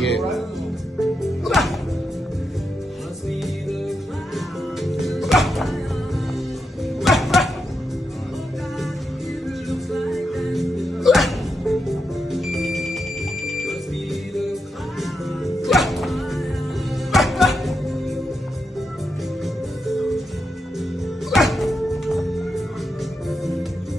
Yeah.